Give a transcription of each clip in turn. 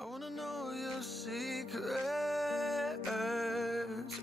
I wanna know your secrets.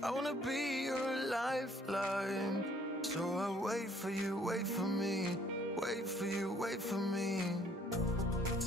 I wanna be your lifeline. So I wait for you, wait for me, wait for you, wait for me.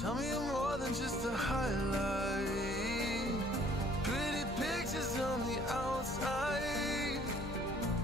Tell me you're more than just a highlight. Pretty pictures on the outside.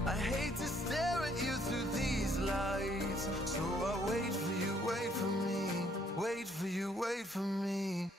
I hate to stare at you through these lights. So I wait for you, wait for me, wait for you, wait for me.